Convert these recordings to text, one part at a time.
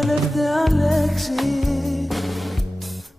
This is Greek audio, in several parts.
τελευταία λέξη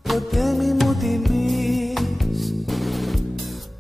ποτέ μη μου τιμείς.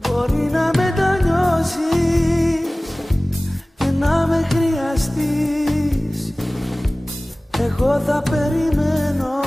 Μπορεί να μετανιώσεις και να με χρειαστείς. Εγώ θα περιμένω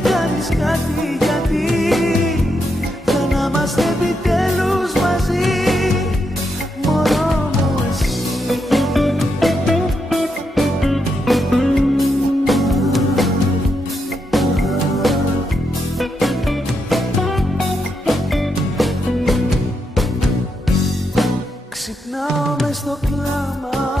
Ξυπνάω μες στο κλάμα.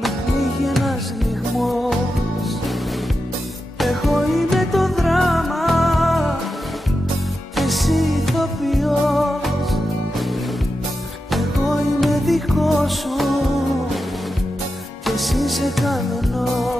Με πνίγει ένας λιγμός. Εγώ είμαι το δράμα. Και εσύ ηθοποιός. Εγώ είμαι δικό σου. Και εσύ σε κανονός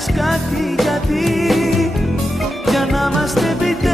κάτι γιατί. Για να είμαστε επιτέλους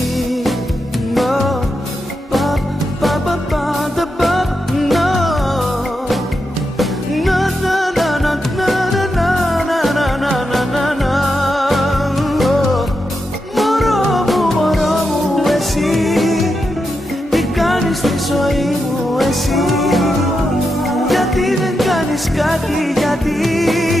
κάνεις κάτι γιατί